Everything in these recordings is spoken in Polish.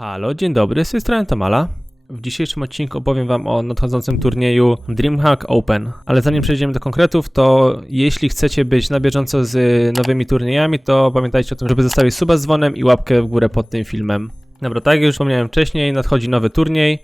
Halo, dzień dobry, z tej strony Tamala. W dzisiejszym odcinku opowiem Wam o nadchodzącym turnieju DreamHack Open. Ale zanim przejdziemy do konkretów, to jeśli chcecie być na bieżąco z nowymi turniejami, to pamiętajcie o tym, żeby zostawić suba z dzwonem i łapkę w górę pod tym filmem. Dobra, tak jak już wspomniałem wcześniej, nadchodzi nowy turniej.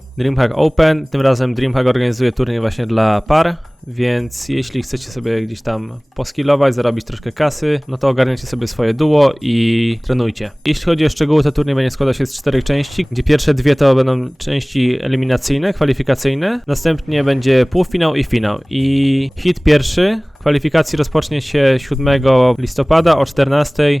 DreamHack Open, tym razem DreamHack organizuje turniej właśnie dla par, więc jeśli chcecie sobie gdzieś tam poskilować, zarobić troszkę kasy, no to ogarniajcie sobie swoje duo i trenujcie. Jeśli chodzi o szczegóły, to turniej będzie składał się z czterech części, gdzie pierwsze dwie to będą części eliminacyjne, kwalifikacyjne, następnie będzie półfinał i finał. I hit pierwszy kwalifikacji rozpocznie się 7 listopada o 14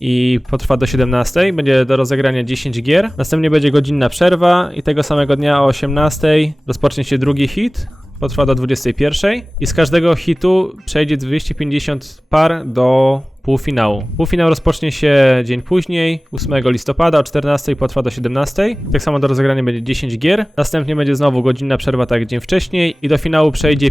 i potrwa do 17. Będzie do rozegrania 10 gier. Następnie będzie godzinna przerwa i tego samego dnia o 18 rozpocznie się drugi hit. Potrwa do 21 i z każdego hitu przejdzie 250 par do półfinału. Półfinał rozpocznie się dzień później, 8 listopada o 14 potrwa do 17. Tak samo do rozegrania będzie 10 gier. Następnie będzie znowu godzinna przerwa tak jak dzień wcześniej i do finału przejdzie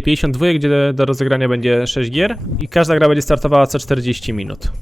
52, gdzie do rozegrania będzie 6 gier i każda gra będzie startowała co 40 minut.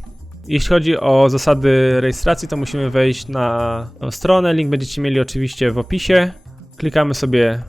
Jeśli chodzi o zasady rejestracji, to musimy wejść na stronę. Link będziecie mieli oczywiście w opisie. Klikamy sobie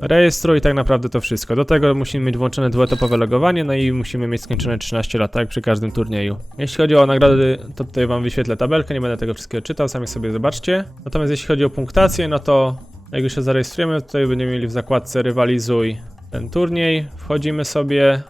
rejestruj i tak naprawdę to wszystko. Do tego musimy mieć włączone dwuetapowe logowanie, no i musimy mieć skończone 13 lat, tak przy każdym turnieju. Jeśli chodzi o nagrody, to tutaj wam wyświetlę tabelkę, nie będę tego wszystkiego czytał, sami sobie zobaczcie. Natomiast jeśli chodzi o punktację, no to jak już się zarejestrujemy, tutaj będziemy mieli w zakładce rywalizuj ten turniej. Wchodzimy sobie,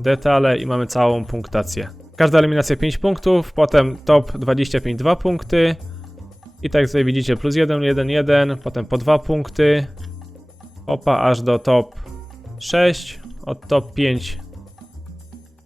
detale i mamy całą punktację. Każda eliminacja 5 punktów, potem top 25 2 punkty. I tak tutaj widzicie, plus 1, 1, 1, potem po 2 punkty, Opa aż do top 6. Od top 5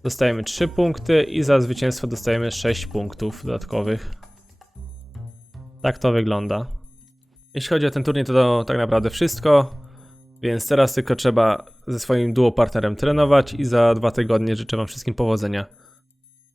dostajemy 3 punkty i za zwycięstwo dostajemy 6 punktów dodatkowych. Tak to wygląda. Jeśli chodzi o ten turniej, to, to tak naprawdę wszystko. Więc teraz tylko trzeba ze swoim duo partnerem trenować i za dwa tygodnie życzę Wam wszystkim powodzenia.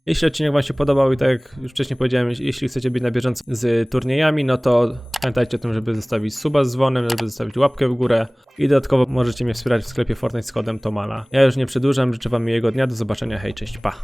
Jeśli odcinek Wam się podobał i tak jak już wcześniej powiedziałem, jeśli chcecie być na bieżąco z turniejami, no to pamiętajcie o tym, żeby zostawić suba z dzwonem, żeby zostawić łapkę w górę i dodatkowo możecie mnie wspierać w sklepie Fortnite z kodem Tomala. Ja już nie przedłużam, życzę Wam miłego dnia, do zobaczenia, hej, cześć, pa!